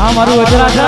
આ મારું વજરાસન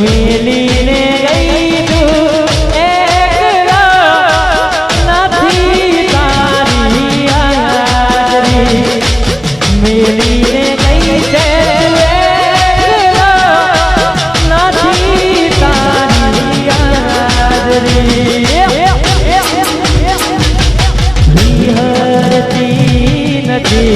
મેલીને ગઈ તું એકલા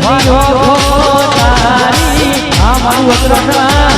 વાલીઓ તારી આ મારું વસ્ત્રના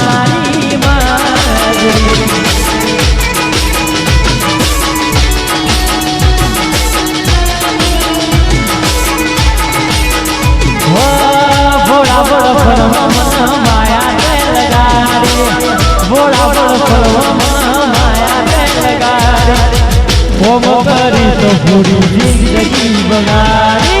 પૂરી જિંદગી બનાવી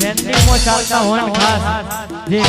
બેનરીમો ચાલતા હોય ખાસ જે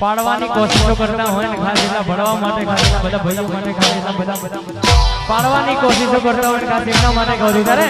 પાડવાની કોશિશો કરતા હોય ને ખાસ એટલા ભણવા માટે ખાસ બધા ભાઈઓ માટે ખાસ એટલા બધા બધા પાડવાની કોશિશો કરતા હોય ખાસ એટલા માટે કહું છું તારે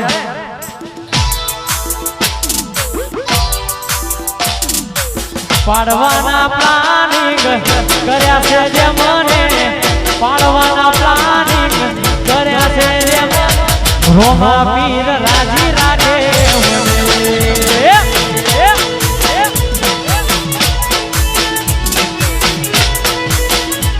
પાડવાના પ્લાનિંગ કર્યા છે જે મને. પાડવાના પ્લાનિંગ કર્યા છે જે મને. રોમા પીર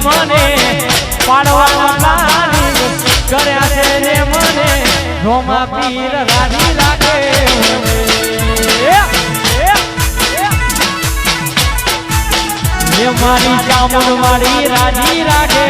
મને પાડવા પાણી કર્યા છે ને મને. રોમા પીર રાધી લાગે. મારી ચામુંડ મારી રાજી રાખે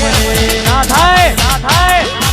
મને. ના થાય ના થાય.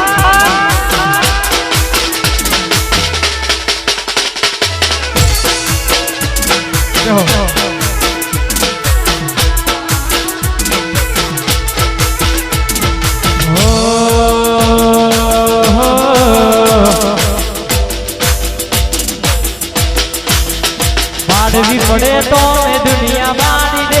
પાડવી પડે તો એ દુનિયા મારી દે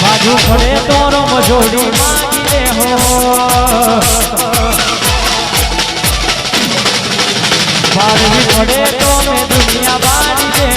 બાજુ પડે તો રમ જોડી માંગી દે પાડવી પડે તો એ દુનિયા મારી દે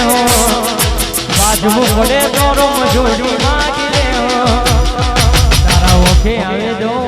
બાજુ પડે તો રમ જોડી માંગી દે તારા ઓકે આવે જો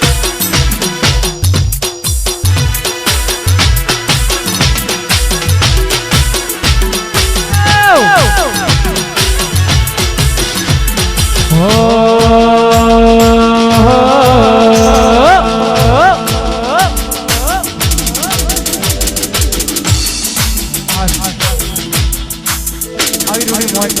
પોઈન્ટ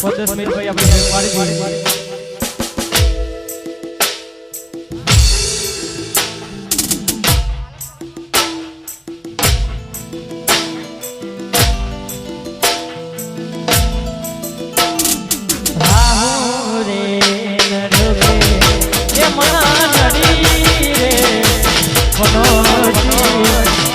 પોઈન્ટ દસ મિનિટ ભાઈ આપણે પાડી પાડી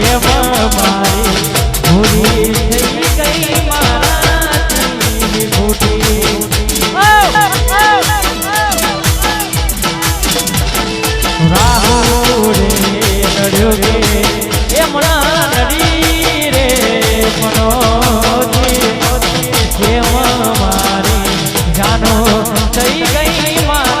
Yeah,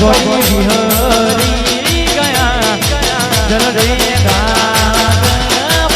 ગોરી બિહરી ગયા જલરે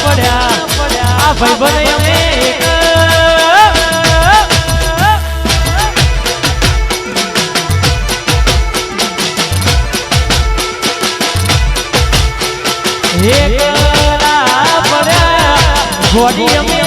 પડ્યા આ અમે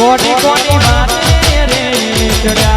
કોટી કોટી મારે રે ચડ્યા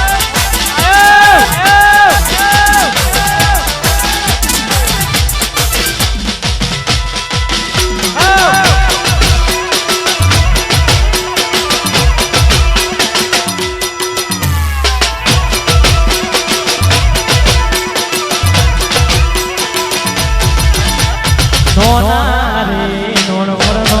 નોના રે નોણ વરનો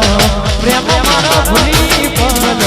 પ્રેમ મારો ભૂલી પણ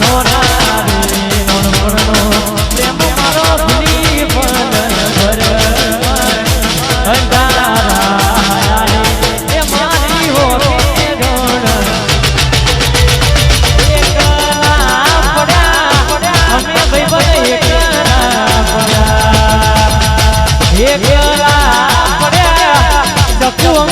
નોના